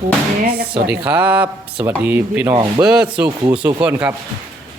ปูแม่จะสวัสดีครับ สวัสดีพี่น้องเบิร์ดสู่ขู่สู่คนครับ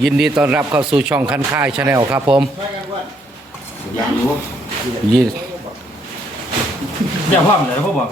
ยินดีต้อนรับเข้าสู่ช่องคันค่ายชาแนลครับผมยินอย่าพ่อมเลยพ่อบอก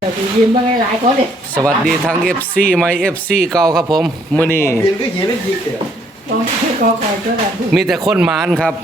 เดี๋ยวสิยิ้มบ้างหลายๆคนเลยสวัสดีทั้ง FC ไม่ FC เก่าครับผมมื้อนี้เรียนก็เขียนเล่นยิกเดียวลองชื่อกอไก่ก็แบบมีแต่คนหมานครับ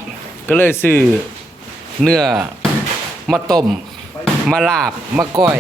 ก็เลยซื้อเนื้อมาต้มมาลาบมาก้อย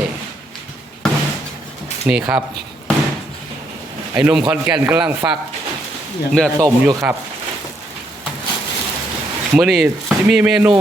นี่ครับ ไอ้หนุ่มคอนแก่นกำลังฟัก เนื้อต้มอยู่ครับมื้อนี้ที่มีเมนู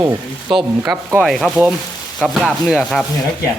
ต้มกับก้อยครับผมกับลาบเนื้อครับ เนี่ยแล้วแก่น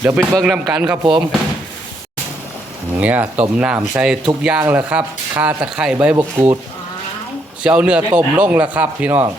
เดี๋ยวไปเบิ่งน้ำกันครับผม เนี่ยต้มน้ำใส่ทุกอย่างแล้วครับข่าตะไคร้ใบมะกรูดสิเอาเนื้อต้มลงแล้วครับ พี่น้อง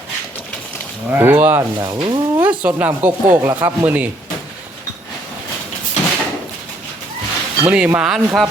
อ้วนนะโอ้ยสดน้ำโกโก้แล้วครับมื้อนี้ มื้อนี้หมานครับ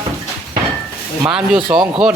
หมานอยู่สองคน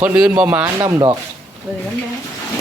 คนอื่นบ่หมานน้ำดอก เลยน้ำแม่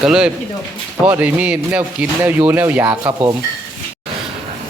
ก็เลยกินดอกพ่อได้มีแนวกินแนวอยู่แนวอยากครับผม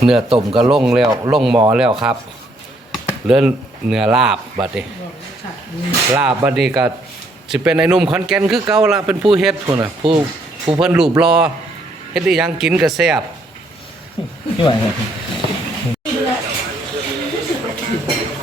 เนื้อต้มก็ล่งแล้วล่งหมอแล้วครับเลื่อนเนื้อลาบบัดนี้ค่ะลาบบัดนี้ก็สิเป็นไอ้หนุ่มขอนแก่นคือเก่าละเป็นผู้เฮ็ดพุ่นน่ะผู้ผู้เพิ่นรูปรอเฮ็ดได้หยังกินก็แซ่บ ไม่ไหวเลย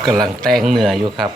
กำลังแต่งเนื้ออยู่ครับ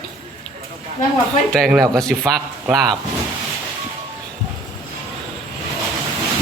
นั่งว่าไฟแต่งแล้วก็สิฟักลาบ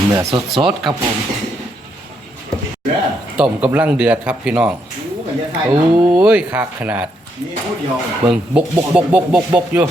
เนื้อสดๆครับผม เด้อต้มกำลังเดือดครับพี่น้องรู้กันจะไทยโอ้ยคักขนาด นี่พูดเดียวเบิ่งบกบกบกบกบกบกอยู่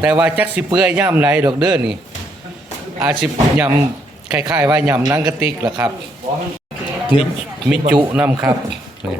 แต่ว่าจักสิเปื่อยย่ำไหนดอกเด้อนี่ อาจสิยำคล้ายๆว่ายำหนังกระติกล่ะครับ มีมีจุน้ำครับนี่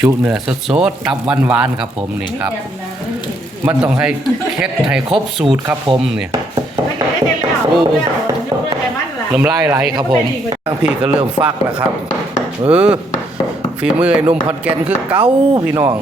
จุเนื้อสดๆตับหวานๆครับผมนี่ครับ มันต้องให้เค็ดให้ครบสูตรครับผมเนี่ยไม่ได้เห็นแล้วโอ้ยกเลยแต่มันล่ะน้ำลายไหลครับผมทั้งพี่ก็เริ่มฟักแล้วครับ เออฝีมือไอ้หนุ่มขอนแก่นคือเก้าพี่น้อง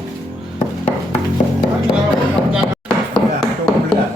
ต้มเลือด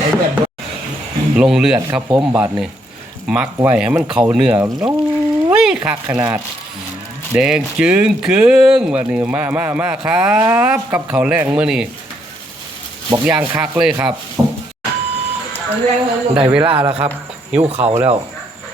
ไอ้แบบลงเลือดครับผมบาดนี่มักไว้ให้มันเข่าเนื้อโอ้ย คักขนาด แดงจึงครึ่งวันนี้มามามาครับ กับเขาวแรงมื้อนี้บอกยางคักเลยครับ ได้เวลาแล้วครับหิวเขาวแล้ว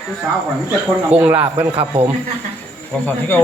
ผู้สาวก่อนมันจะคนเอาปรุงลาบกันครับผมความสอนที่เขา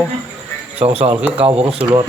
สองสอนคือเกาผงสุรส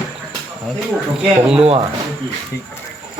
ที่ลูกเขาแก้ผงนัว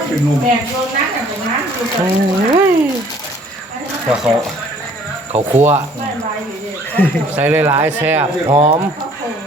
เป็นหนุ่มแบกลงนักกันตรงนั้นดูก่อนว่าเขา เขาวคั่วไม่ไหวอยู่ดิใส่หลายๆแซ่บหอม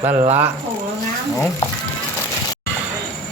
นั่นละโอ้โหน้ำเอา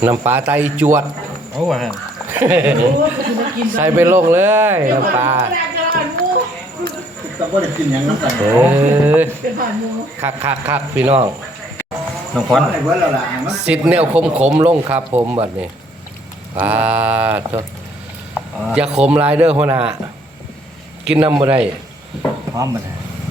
น้ำปลาไตจวดเอาว่าโอ้ยคือมากินใส่ไปลงเลยน้ำปลาแบกจะหอนหมูแต่ว่าได้กินอย่างน้ำกันเอ้ยเป็นหอนหมูคักคักคักพี่น้องน้องควันไอ้เว้ยเราละมันสิทธิ์แนวคมขมๆลงครับผมบัดนี้อ่าเถอะอย่าขมหลายเด้อหัวหน้ากินน้ำบ่ได้ พร้อมมัน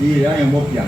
ดีแล้วยังบกอย่าง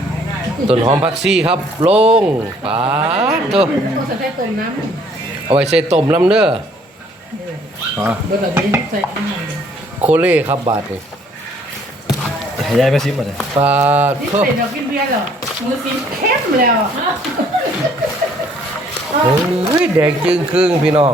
ต้นหอมผักชีครับ ลงปาดเถอะก็จะได้ต้มน้เอาไว้ใส่ต้มน้ำเด้ออ๋อำเบอร์แบบนี้ใส่น้ำมันโคเล่ครับบาดนี้ยายไปซิมมาเลยปาดนี่เถอะเป็นเรากินเบียร์เหรอมือสีเข้มแล้วเฮ้ยแดงจึงครึ่งพี่น้อง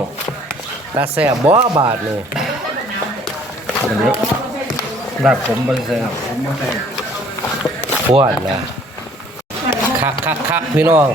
ตาแสบบ่บาดนี่ มันเยอะ ลาบผมมันใส่ผมมาใส่พวดนะคักคักคักพี่น้อง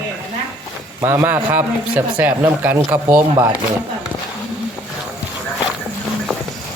มามาครับแสบๆน้ำกันครับผมบาดนี่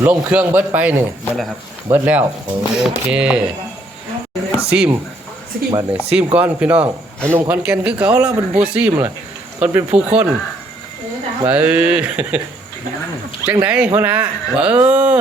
ลงเครื่องเบิดไปนี่มันแล้วครับ เบิดแล้ว โอเคซิมบาดนี่ซิมก่อนพี่น้องไอ้หนุ่มขอนแก่นคือเขาแล้วเป็นผู้ซิมล่ะเพิ่นเป็นผู้คนเอ้ยจังไดหัวหน้าเอ้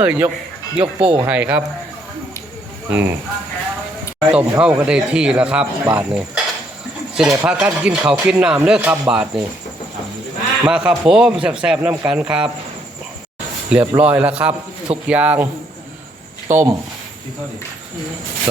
ยยกยกโป้ให้ครับ อืมต้มเฮาก็ได้ที่แล้วครับ บาทนี่สิได้พากันกินข้าวกินน้ำเด้อครับ บาทนี่มาครับผมแซ่บๆน้ำกันครับ เรียบร้อยแล้วครับ ทุกอย่างต้ม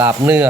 ลาบเนื้อ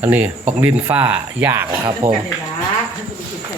อันนี้ปักดินฝ้าย่างครับผม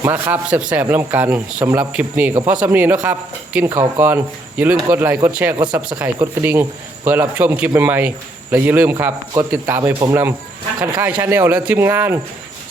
มาครับแสบๆน้ำกันสำหรับคลิปนี้ก็พอสำนีนะครับ กินข่าวก่อน อย่าลืมกดไลค์กดแชร์กดซับสไครต์กดกระดิ่งเพื่อรับชมคลิปใหม่ๆและอย่าลืมครับ กดติดตามให้ผมนำคันค่ายชาแนลและทีมงาน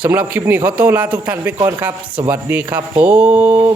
สำหรับคลิปนี้ขอโต้ลาทุกท่านไปก่อนครับ สวัสดีครับผม